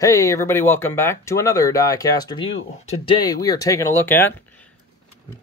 Hey everybody, welcome back to another Diecast review. Today we are taking a look at,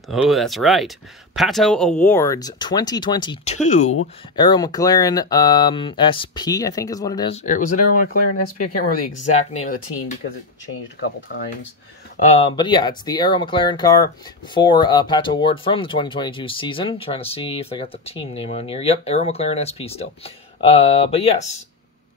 oh that's right, Pato O'Ward's 2022 Arrow McLaren um, SP, I think is what it is. Was it Arrow McLaren SP? I can't remember the exact name of the team because it changed a couple times. Um, but yeah, it's the Arrow McLaren car for uh, Pato O'Ward from the 2022 season. Trying to see if they got the team name on here. Yep, Arrow McLaren SP still. Uh, but yes,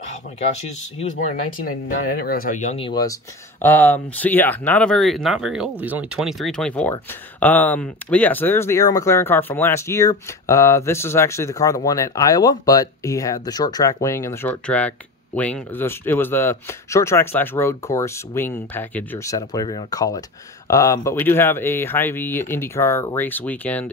oh my gosh, he's he was born in 1999. I didn't realize how young he was. Um, so yeah, not a very not very old. He's only 23, 24. Um, but yeah, so there's the Arrow McLaren car from last year. Uh, this is actually the car that won at Iowa, but he had the short track wing and the short track wing. It was the short track slash road course wing package or setup, whatever you want to call it. Um, but we do have a Hy-Vee IndyCar race weekend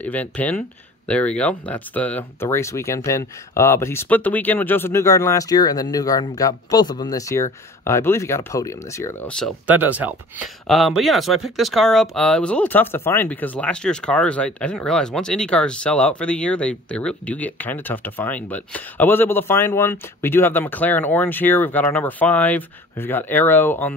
event pin. There we go. That's the, the race weekend pin. Uh, but he split the weekend with Josef Newgarden last year, and then Newgarden got both of them this year. Uh, I believe he got a podium this year, though, so that does help. Um, but yeah, so I picked this car up. Uh, it was a little tough to find because last year's cars, I, I didn't realize once Indy cars sell out for the year, they, they really do get kind of tough to find. But I was able to find one. We do have the McLaren orange here. We've got our number five. We've got arrow on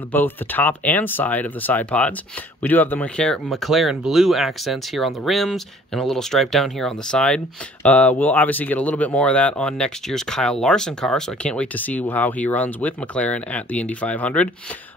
the, both the top and side of the side pods. We do have the McLaren blue accents here on the rims and a little stripe down here on the side. Uh, we'll obviously get a little bit more of that on next year's Kyle Larson car, so I can't wait to see how he runs with McLaren at the Indy 500.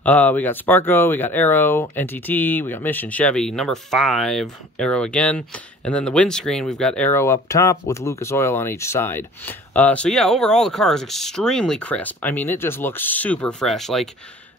Uh, we got Sparco, we got Arrow, NTT, we got Mission Chevy, number five, Arrow again. And then the windscreen, we've got Arrow up top with Lucas Oil on each side. Uh, so yeah, overall the car is extremely crisp. I mean, it just looks super fresh. Like,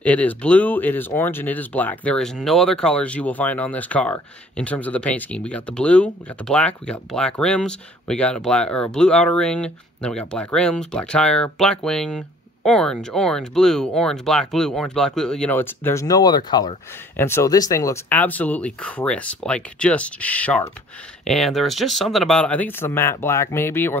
it is blue, it is orange, and it is black. There is no other colors you will find on this car in terms of the paint scheme. We got the blue, we got the black, we got black rims, we got a black or a blue outer ring, then we got black rims, black tire, black wing, orange, orange, blue, orange, black, blue, orange, black, blue. You know, it's there's no other color. And so this thing looks absolutely crisp, like just sharp. And there's just something about it. I think it's the matte black maybe or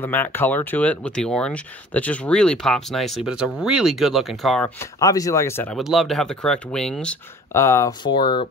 the matte color to it with the orange that just really pops nicely. But it's a really good looking car. Obviously, like I said, I would love to have the correct wings uh, for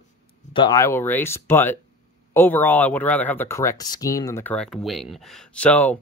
the Iowa race, but overall, I would rather have the correct scheme than the correct wing. So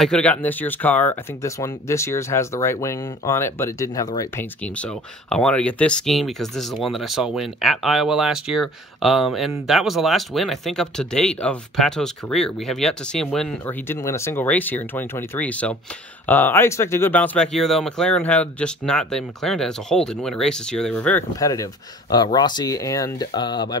I could have gotten this year's car. I think this one, this year's has the right wing on it, but it didn't have the right paint scheme. So I wanted to get this scheme because this is the one that I saw win at Iowa last year. Um, and that was the last win, I think, up to date of Pato's career. We have yet to see him win, or he didn't win a single race here in 2023. So uh, I expect a good bounce back year, though. McLaren had just not, the McLaren as a whole didn't win a race this year. They were very competitive. Uh, Rossi and, uh, I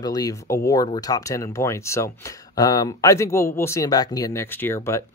believe, O'Ward were top 10 in points. So um, I think we'll, we'll see him back again next year. But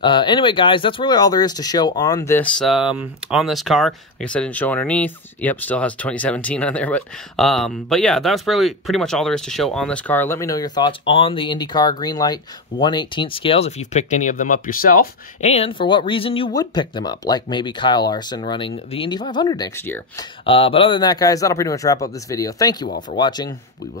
uh, anyway, guys, that's really all there is to show on this um, on this car. I guess I didn't show underneath. Yep, still has 2017 on there, but um, but yeah, that's really pretty much all there is to show on this car. Let me know your thoughts on the IndyCar Greenlight 118th scales if you've picked any of them up yourself, and for what reason you would pick them up, like maybe Kyle Larson running the Indy 500 next year. Uh, but other than that, guys, that'll pretty much wrap up this video. Thank you all for watching. We will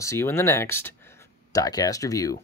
see you in the next diecast review.